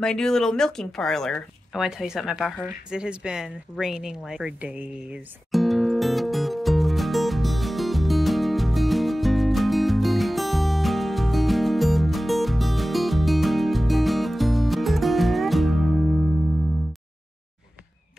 my new little milking parlor. I want to tell you something about her. It has been raining like for days. Hi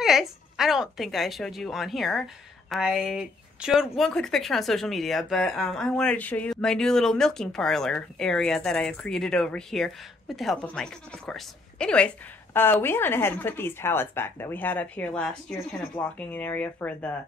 guys, I don't think I showed you on here. I showed one quick picture on social media, but um, I wanted to show you my new little milking parlor area that I have created over here with the help of Mike, of course. Anyways, uh, we went ahead and put these pallets back that we had up here last year, kind of blocking an area for the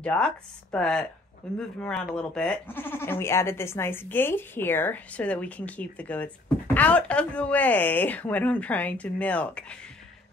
ducks, but we moved them around a little bit and we added this nice gate here so that we can keep the goats out of the way when I'm trying to milk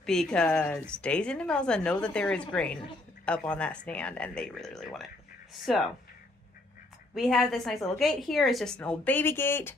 because Daisy and Melza know that there is grain up on that stand and they really, really want it. So we have this nice little gate here. It's just an old baby gate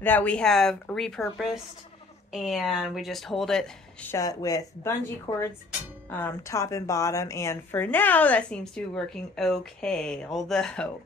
that we have repurposed and we just hold it shut with bungee cords um, top and bottom. And for now that seems to be working okay although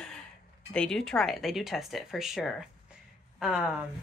they do try it. They do test it for sure. Um,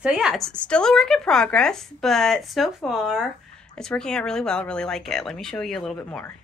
so yeah it's still a work in progress but so far it's working out really well. I really like it. Let me show you a little bit more.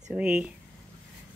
So we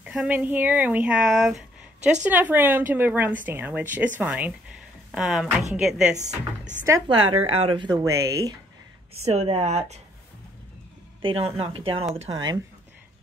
come in here and we have just enough room to move around the stand which is fine um, I can get this step ladder out of the way so that they don't knock it down all the time.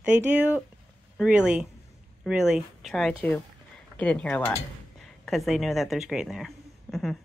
They do really, really try to get in here a lot because they know that there's great in there. Mm -hmm.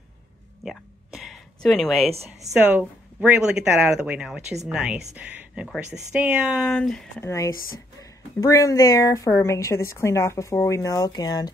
Yeah. So anyways, so we're able to get that out of the way now, which is nice. And of course the stand, a nice broom there for making sure this is cleaned off before we milk and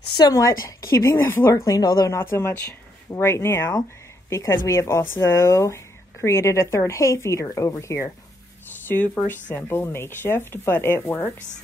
somewhat keeping the floor cleaned, although not so much right now because we have also created a third hay feeder over here. Super simple makeshift, but it works.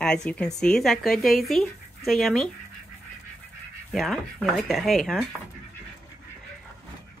As you can see, is that good, Daisy? Is that yummy? Yeah, you like that hay, huh?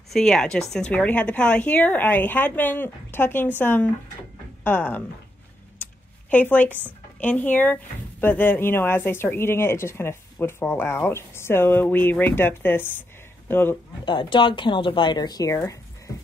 So yeah, just since we already had the pallet here, I had been tucking some um, hay flakes in here, but then, you know, as they start eating it, it just kind of would fall out. So we rigged up this little uh, dog kennel divider here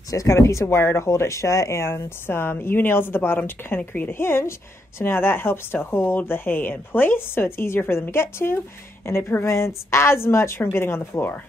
so it's got a piece of wire to hold it shut and some U-nails at the bottom to kind of create a hinge. So now that helps to hold the hay in place so it's easier for them to get to and it prevents as much from getting on the floor.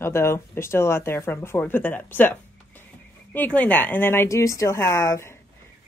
Although there's still a lot there from before we put that up. So need to clean that. And then I do still have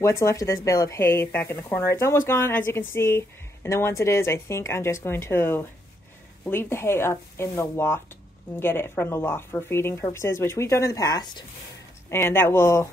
what's left of this bale of hay back in the corner. It's almost gone as you can see. And then once it is, I think I'm just going to leave the hay up in the loft and get it from the loft for feeding purposes, which we've done in the past. And that will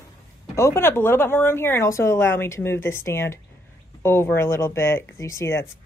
open up a little bit more room here and also allow me to move this stand over a little bit because you see that's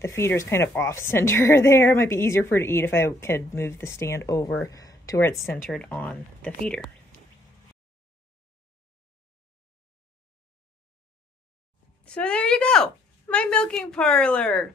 the feeder's kind of off center there. It might be easier for it to eat if I could move the stand over to where it's centered on the feeder. So there you go, my milking parlor.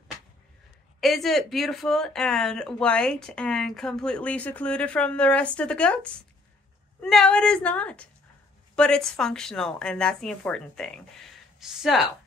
Is it beautiful and white and completely secluded from the rest of the goats? No, it is not. But it's functional, and that's the important thing. So,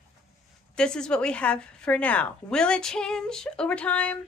this is what we have for now. Will it change over time?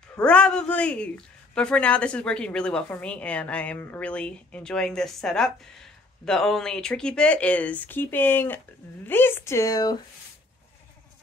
Probably. But for now, this is working really well for me, and I am really enjoying this setup. The only tricky bit is keeping these two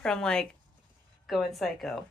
from, like, going psycho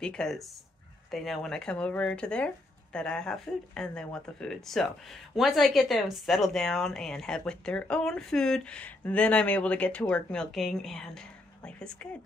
because they know when I come over to there that I have food and they want the food. So once I get them settled down and have with their own food, then I'm able to get to work milking and life is good.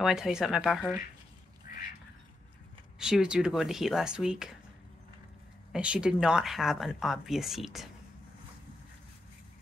I want to tell you something about her. She was due to go into heat last week and she did not have an obvious heat.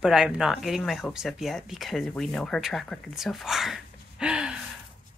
But I am not getting my hopes up yet because we know her track record so far.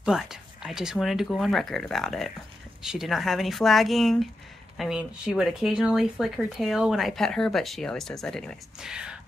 but I just wanted to go on record about it. She did not have any flagging. I mean, she would occasionally flick her tail when I pet her, but she always does that anyways.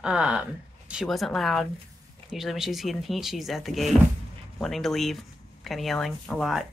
Um, she wasn't loud. Usually when she's in heat, she's at the gate, wanting to leave, kind of yelling a lot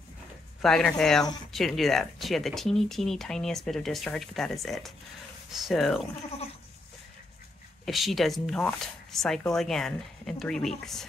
flagging her tail. She didn't do that. She had the teeny, teeny, tiniest bit of discharge, but that is it. So, if she does not cycle again in three weeks,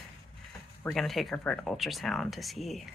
we're gonna take her for an ultrasound to see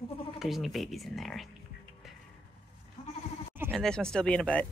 if there's any babies in there. And this one's still being a butt.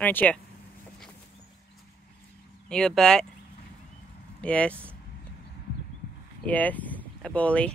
Aren't you? You a butt? Yes. Yes. A bully.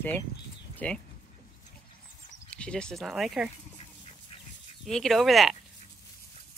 See? See? She just does not like her. You need to get over that.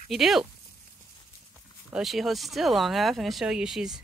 You do. Well, she holds still long enough. I'm going to show you she's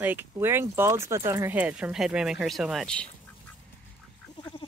like wearing bald spots on her head from head ramming her so much.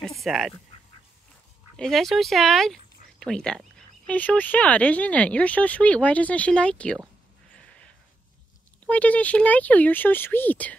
That's sad. Is that so sad? Don't eat that. It's so sad, isn't it? You're so sweet. Why doesn't she like you? Why doesn't she like you? You're so sweet.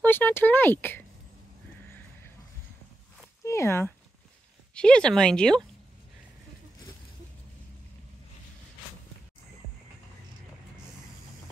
What's not to like? Yeah. She doesn't mind you.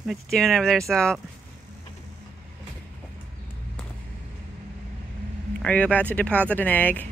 What you doing over there, Salt? Are you about to deposit an egg?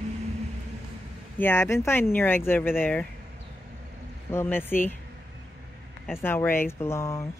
Yeah, I've been finding your eggs over there. Little Missy. That's not where eggs belong.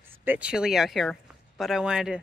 It's a bit chilly out here, but I wanted to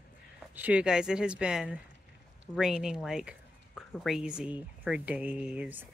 show you guys it has been raining like crazy for days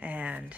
and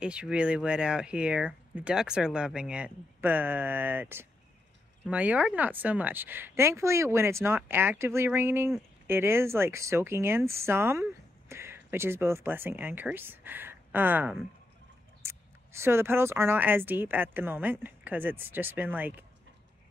it's really wet out here. The ducks are loving it, but my yard not so much. Thankfully, when it's not actively raining, it is like soaking in some, which is both blessing and curse. Um, so the puddles are not as deep at the moment because it's just been like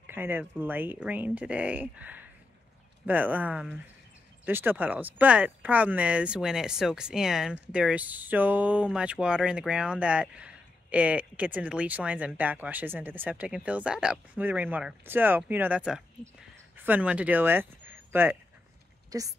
kind of light rain today. But um, there's still puddles. But problem is when it soaks in, there is so much water in the ground that it gets into the leach lines and backwashes into the septic and fills that up with the rainwater. So, you know, that's a fun one to deal with. But just,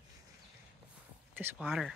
this water.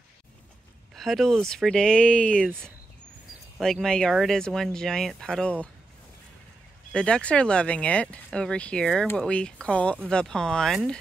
Puddles for days. Like my yard is one giant puddle. The ducks are loving it over here, what we call the pond,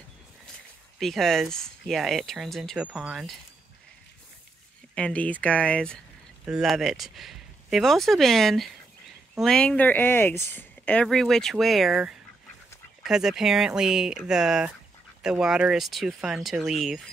because yeah, it turns into a pond. And these guys love it. They've also been laying their eggs every which way because apparently the the water is too fun to leave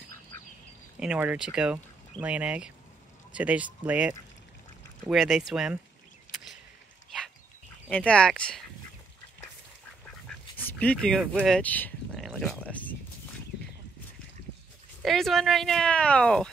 in order to go lay an egg. So they just lay it where they swim. Yeah. In fact, speaking of which, look at all this. There's one right now.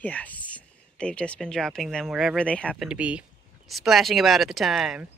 Yes, they've just been dropping them wherever they happen to be splashing about at the time.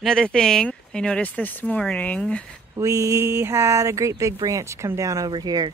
Another thing I noticed this morning, we had a great big branch come down over here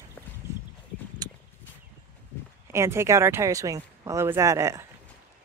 and take out our tire swing while I was at it.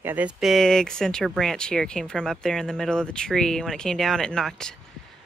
Yeah, this big center branch here came from up there in the middle of the tree. When it came down, it knocked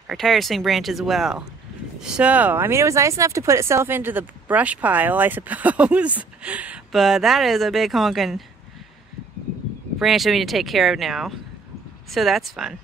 our tire swing branch as well. So, I mean, it was nice enough to put itself into the brush pile, I suppose. but that is a big honking branch that we need to take care of now. So that's fun.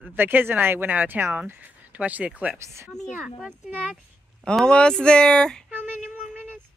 The kids and I went out of town to watch the eclipse. What's next? Almost there.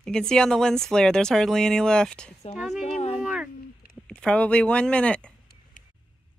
You can see on the lens flare, there's hardly any left. How many gone. more? Probably one minute.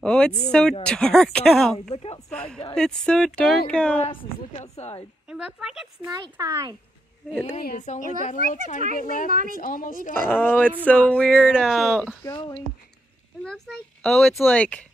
Oh, it's really so dark, dark out. Look outside, guys. It's so oh, dark oh, out. Glasses. Look outside. It looks like it's nighttime. And yeah, it's only it got a little like tiny bit left. It's almost gone. Oh, it's so weird Watch out. It. It's going. It looks like. Oh, it's like.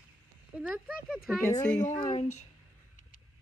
It looks like a tiny. can see. orange.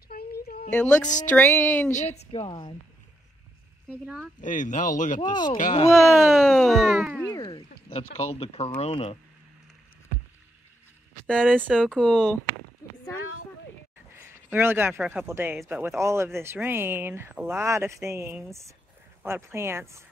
Tiny It looks strange. It's gone. Take it off. Hey, now look at Whoa. the sky. Whoa. Wow. Weird. That's called the corona. That is so cool. Some, We were only gone for a couple days, but with all of this rain, a lot of things, a lot of plants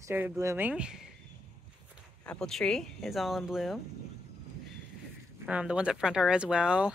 started blooming. Apple tree is all in bloom. Um, the ones up front are as well.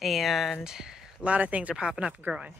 And a lot of things are popping up and growing.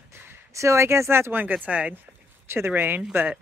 So I guess that's one good side to the rain, but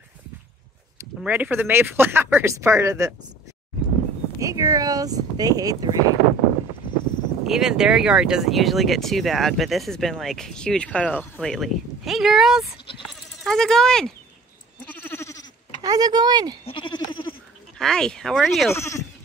I'm ready for the Mayflowers part of this. Hey girls, they hate the rain. Even their yard doesn't usually get too bad, but this has been like huge puddle lately. Hey girls, how's it going? How's it going? Hi, how are you?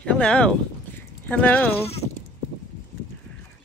Hello. Hello.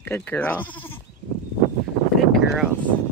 Good girl. Good girls.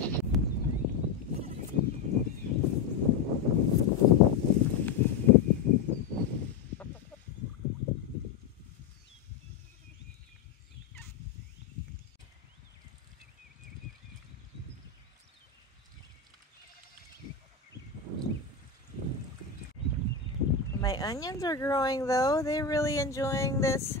My onions are growing though. They're really enjoying this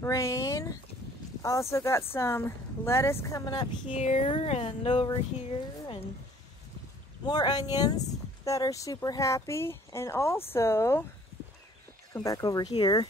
rain. Also got some lettuce coming up here and over here and more onions that are super happy. And also, let's come back over here.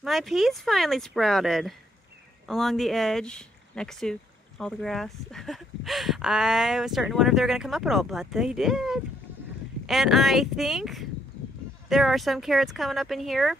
My peas finally sprouted along the edge next to all the grass. I was starting to wonder if they were going to come up at all, but they did. And I think there are some carrots coming up in here.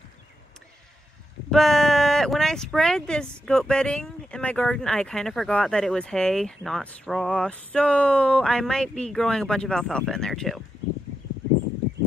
But when I spread this goat bedding in my garden, I kind of forgot that it was hay, not straw. So I might be growing a bunch of alfalfa in there too.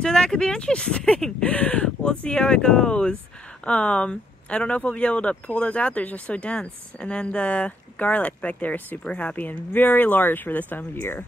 So that could be interesting. we'll see how it goes. Um, I don't know if we'll be able to pull those out. They're just so dense. And then the garlic back there is super happy and very large for this time of year.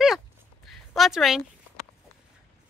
yeah, lots of rain.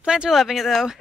Plants are loving it though.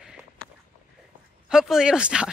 Hopefully it'll stop.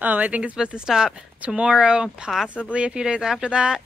um, I think it's supposed to stop tomorrow, possibly a few days after that.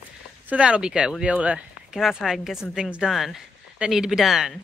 So that'll be good. We'll be able to get outside and get some things done that need to be done.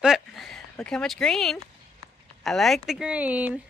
But look how much green. I like the green.